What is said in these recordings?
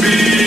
be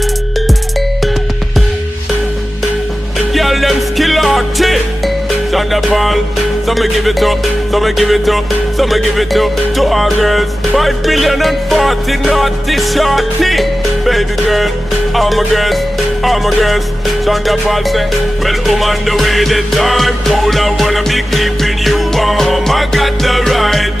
Paul, so me give it up, so me give it up, so me give it up to our girls. Five billion and forty naughty shorty. Baby girl, all my girls, all my girls. Paul say, well, I'm on the way, the time cold, I wanna be keeping you warm. I got the right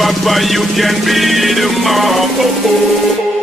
Papa, you can be the mom. Oh, oh. oh.